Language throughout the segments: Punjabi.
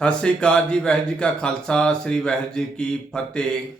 ਸਤਿ ਸ੍ਰੀ ਅਕਾਲ ਜੀ, ਵਾਹਿਗੁਰੂ ਜੀ ਕਾ ਖਾਲਸਾ, ਸ੍ਰੀ ਵਾਹਿਗੁਰੂ ਜੀ ਕੀ ਫਤਿਹ।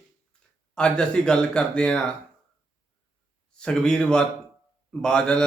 ਅੱਜ ਅਸੀਂ ਗੱਲ ਕਰਦੇ ਹਾਂ ਸੁਖਬੀਰ ਬਾਦਲ,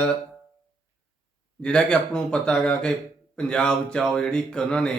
ਜਿਹੜਾ ਕਿ ਆਪਾਂ ਨੂੰ ਪਤਾ ਹੈਗਾ ਕਿ ਪੰਜਾਬ ਚ ਆਓ, ਜਿਹੜੀ ਇੱਕ ਉਹਨਾਂ ਨੇ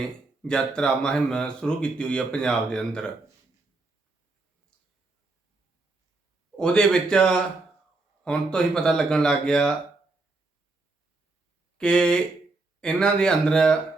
ਯਾਤਰਾ ਮੁਹਿੰਮ ਸ਼ੁਰੂ ਕੀਤੀ ਹੋਈ ਹੈ ਪੰਜਾਬ ਦੇ ਅੰਦਰ। ਉਹਦੇ ਵਿੱਚ ਹੁਣ ਤੋਂ ਹੀ ਪਤਾ ਲੱਗਣ ਲੱਗ ਗਿਆ ਕਿ ਇਹਨਾਂ ਦੇ ਅੰਦਰ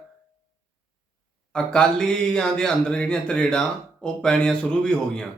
ਅਕਾਲੀਆਂ ਦੇ ਅੰਦਰ ਜਿਹੜੀਆਂ ਤਰੇੜਾਂ, ਉਹ ਪੈਣੀਆਂ ਸ਼ੁਰੂ ਵੀ ਹੋ ਗਈਆਂ।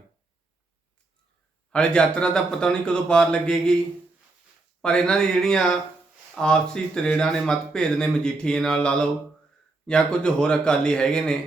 ਹਾਲੇ ਯਾਤਰਾ ਦਾ ਪਤਾ ਨਹੀਂ ਕਦੋਂ ਪਾਰ ਲੱਗੇਗੀ, ਪਰ ਇਹਨਾਂ ਦੀ ਜਿਹੜੀਆਂ ਆਪਸੀ ਤਰੇੜਾਂ ਨੇ, ਮਤਭੇਦ ਨੇ, ਮਜੀਠੀਏ ਨਾਲ ਲਾ ਲਓ, ਜਾਂ ਕੁਝ ਹੋਰ ਅਕਾਲੀ ਹੈਗੇ ਨੇ,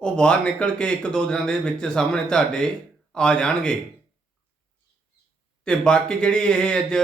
ਉਹ ਬਾਹਰ ਨਿਕਲ ਕੇ ਇੱਕ ਦੋ ਦਿਨਾਂ ਦੇ ਵਿੱਚ ਸਾਹਮਣੇ ਤੁਹਾਡੇ ਆ ਜਾਣਗੇ। ਤੇ ਬਾਕੀ ਜਿਹੜੀ ਇਹ ਅੱਜ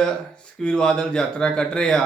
ਸੁਖਬੀਰ ਬਾਦਲ ਯਾਤਰਾ ਕੱਢ ਰਿਹਾ,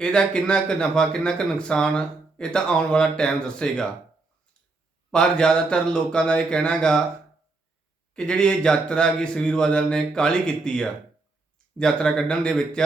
ਇਹਦਾ ਕਿੰਨਾ ਕੁ ਨਫਾ, ਕਿੰਨਾ ਕੁ ਨੁਕਸਾਨ ਇਹ ਤਾਂ ਆਉਣ ਵਾਲਾ ਟਾਈਮ ਦੱਸੇਗਾ। ਪਰ ਜ਼ਿਆਦਾਤਰ ਲੋਕਾਂ ਦਾ ਇਹ ਕਹਿਣਾ ਗਾ ਕਿ ਜਿਹੜੀ ਇਹ ਯਾਤਰਾ ਹੈਗੀ ਸੁਖਬੀਰ ਬਾਦਲ ਨੇ ਕਾਲੀ ਕੀਤੀ ਆ। ਯਾਤਰਾ ਕੱਢਣ ਦੇ ਵਿੱਚ।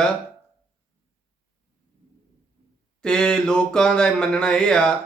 ਤੇ ਲੋਕਾਂ ਦਾ ਮੰਨਣਾ ਇਹ ਆ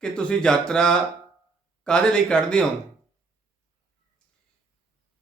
ਕਿ ਤੁਸੀਂ ਯਾਤਰਾ ਕਾਹਦੇ ਲਈ ਕੱਢਦੇ ਹੋ?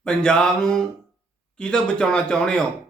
ਪੰਜਾਬ ਨੂੰ ਕਿਹਦਾ ਬਚਾਉਣਾ ਚਾਹੁੰਦੇ ਹੋ?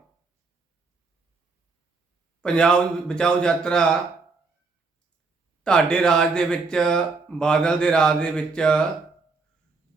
ਪੰਜਾਬ ਬਚਾਓ ਯਾਤਰਾ ਤੁਹਾਡੇ ਰਾਜ ਦੇ ਵਿੱਚ, ਬਾਦਲ ਦੇ ਰਾਜ ਦੇ ਵਿੱਚ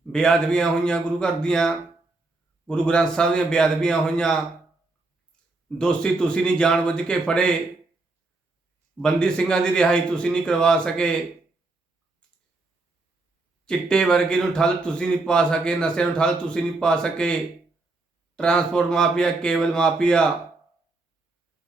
ਬੇਅਦਬੀਆਂ ਹੋਈਆਂ ਗੁਰੂ ਘਰ ਦੀਆਂ, ਗੁਰੂ ਗ੍ਰੰਥ ਸਾਹਿਬ ਦੀਆਂ ਬੇਅਦਬੀਆਂ ਹੋਈਆਂ। ਦੋਸ਼ੀ ਤੁਸੀਂ ਨਹੀਂ ਜਾਣ ਬੁੱਝ ਕੇ ਫੜੇ। ਬੰਦੀ ਸਿੰਘਾਂ ਦੀ ਰਿਹਾਈ ਤੁਸੀਂ ਨਹੀਂ ਕਰਵਾ ਸਕੇ। ਚਿੱਟੇ ਵਰਗੇ ਨੂੰ ਠੱਲ ਤੁਸੀਂ ਨਹੀਂ ਪਾ ਸਕੇ ਨਸ਼ਿਆਂ ਨੂੰ ਠੱਲ ਤੁਸੀਂ ਨਹੀਂ ਪਾ ਸਕੇ। ਟਰਾਂਸਪੋਰਟ ਮਾਫੀਆ, ਕੇਬਲ ਮਾਫੀਆ,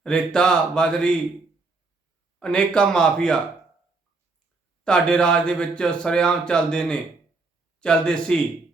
ਰੇਤਾ ਬਾਦਰੀ ਅਨੇਕਾਂ ਮਾਫੀਆ। ਤੁਹਾਡੇ ਰਾਜ ਦੇ ਵਿੱਚ ਸਰਿਆਮ ਚੱਲਦੇ ਨੇ, ਚੱਲਦੇ ਸੀ।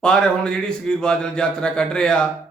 ਪਰ ਹੁਣ ਜਿਹੜੀ ਸੁਖਬੀਰ ਬਾਦਲ ਯਾਤਰਾ ਕੱਢ ਰਿਹਾ,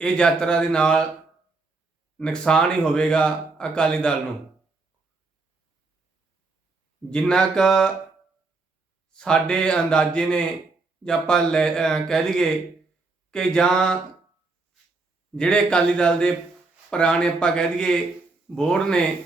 ਇਹ ਯਾਤਰਾ ਦੇ ਨਾਲ ਨੁਕਸਾਨ ਹੀ ਹੋਵੇਗਾ ਅਕਾਲੀ ਦਲ ਨੂੰ। ਜਿੰਨਾ ਕ ਸਾਡੇ ਅੰਦਾਜ਼ੇ ਨੇ, ਜਾਂ ਆਪਾਂ ਲੈ- ਕਹਿ ਲਈਏ ਕਿ ਜਾਂ ਜਿਹੜੇ ਅਕਾਲੀ ਦਲ ਦੇ ਪੁਰਾਣੇ ਆਪਾਂ ਕਹਿ ਦਈਏ ਬੋਰਡ ਨੇ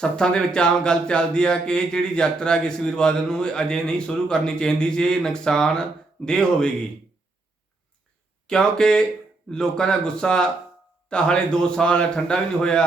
ਸੱਥਾਂ ਦੇ ਵਿੱਚ ਆਮ ਗੱਲ ਚੱਲਦੀ ਆ ਕਿ ਇਹ ਜਿਹੜੀ ਯਾਤਰਾ ਹੈਗੀ ਸੁਖਬੀਰ ਬਾਦਲ ਨੂੰ ਇਹ ਅਜੇ ਨਹੀਂ ਸ਼ੁਰੂ ਕਰਨੀ ਚਾਹੀਦੀ ਸੀ, ਇਹ ਨੁਕਸਾਨ ਦੇ ਹੋਵੇਗੀ। ਕਿਉਂਕਿ ਲੋਕਾਂ ਦਾ ਗੁੱਸਾ ਤਾਂ ਹਲੇ 2 ਸਾਲ ਠੰਡਾ ਵੀ ਨਹੀਂ ਹੋਇਆ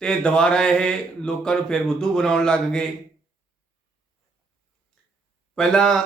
ਤੇ ਦੁਬਾਰਾ ਇਹ ਲੋਕਾਂ ਨੂੰ ਫਿਰ ਬੁੱਧੂ ਬਣਾਉਣ ਲੱਗ ਗਏ। ਪਹਿਲਾਂ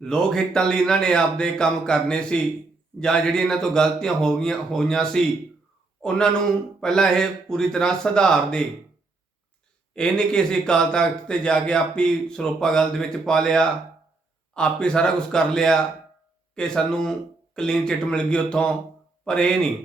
ਲੋਕ ਹਿੱਤਾਂ ਲਈ ਇਹਨਾਂ ਨੇ ਆਪਦੇ ਕੰਮ ਕਰਨੇ ਸੀ ਜਾਂ ਜਿਹੜੀ ਇਹਨਾਂ ਤੋਂ ਗਲਤੀਆਂ ਹੋ ਗਈਆਂ ਹੋਈਆਂ ਸੀ ਉਹਨਾਂ ਨੂੰ ਪਹਿਲਾਂ ਇਹ ਪੂਰੀ ਤਰ੍ਹਾਂ ਸੁਧਾਰ ਦੇ। ਇਹ ਨਹੀਂ ਕਿ ਅਸੀਂ ਅਕਾਲ ਤਖਤ ਤੇ ਜਾ ਕੇ ਆਪੀ ਸਰੋਪਾ ਗੱਲ ਦੇ ਵਿੱਚ ਪਾ ਲਿਆ, ਆਪੇ ਸਾਰਾ ਕੁਝ ਕਰ ਲਿਆ ਕਿ ਸਾਨੂੰ ਕਲੀਨ ਚਿੱਟ ਮਿਲ ਗਈ ਉੱਥੋਂ, ਪਰ ਇਹ ਨਹੀਂ।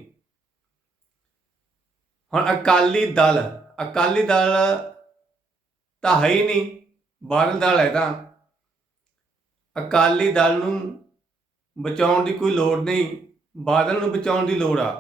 ਹੁਣ ਅਕਾਲੀ ਦਲ ਅਕਾਲੀ ਦਲ ਤਾਂ ਹੈ ਹੀ ਨਹੀਂ ਬਾਦਲ ਦਲ ਹੈ ਤਾਂ। ਅਕਾਲੀ ਦਲ ਨੂੰ ਬਚਾਉਣ ਦੀ ਕੋਈ ਲੋੜ ਨਹੀਂ, ਬਾਦਲ ਨੂੰ ਬਚਾਉਣ ਦੀ ਲੋੜ ਆ।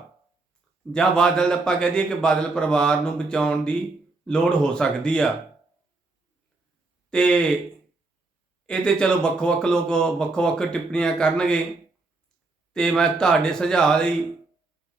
ਜਾਂ ਬਾਦਲ ਆਪਾਂ ਕਹਿ ਦਈਏ ਕਿ ਬਾਦਲ ਪਰਿਵਾਰ ਨੂੰ ਬਚਾਉਣ ਦੀ ਲੋੜ ਹੋ ਸਕਦੀ ਆ। ਤੇ ਇਹ ਤੇ ਚਲੋ ਵੱਖੋ ਵੱਖ ਲੋਕ ਵੱਖੋ ਵੱਖ ਟਿੱਪਣੀਆਂ ਕਰਨਗੇ। ਤੇ ਮੈਂ ਤੁਹਾਡੇ ਸੁਝਾਅ ਲਈ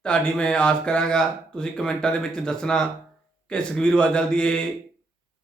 ਤੁਹਾਡੀ ਮੈਂ ਆਸ ਕਰਾਂਗਾ, ਤੁਸੀਂ ਕਮੈਂਟਾਂ ਦੇ ਵਿੱਚ ਦੱਸਣਾ ਕਿ ਸੁਖਬੀਰ ਬਾਦਲ ਦੀ ਇਹ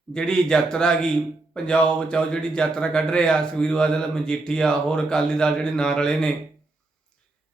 ਜਿਹੜੀ ਯਾਤਰਾ ਗਈ ਪੰਜਾਬ ਬਚਾਓ ਜਿਹੜੀ ਯਾਤਰਾ ਕੱਢ ਰਹੇ ਆ, ਸੁਖਬੀਰ ਬਾਦਲ, ਮਜੀਠੀਆ, ਹੋਰ ਅਕਾਲੀ ਦਲ ਜਿਹੜੇ ਨਾਲ ਰਲੇ ਨੇ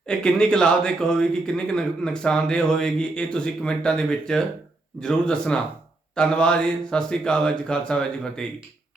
ਇਹ ਕਿੰਨੀ ਕੁ ਲਾਭਦਾਇਕ ਹੋਵੇਗੀ, ਕਿੰਨੀ ਕੁ ਨੁਕਸਾਨਦੇਹ ਹੋਵੇਗੀ, ਇਹ ਤੁਸੀਂ ਕਮੈਂਟਾਂ ਦੇ ਵਿੱਚ ਜ਼ਰੂਰ ਦੱਸਣਾ। ਧੰਨਵਾਦ ਜੀ, ਸਤਿ ਸ੍ਰੀ ਅਕਾਲ ਜੀ ਖਾਲਸਾ, ਵਾਹਿਗੁਰੂ ਜੀ ਫਤਿਹ।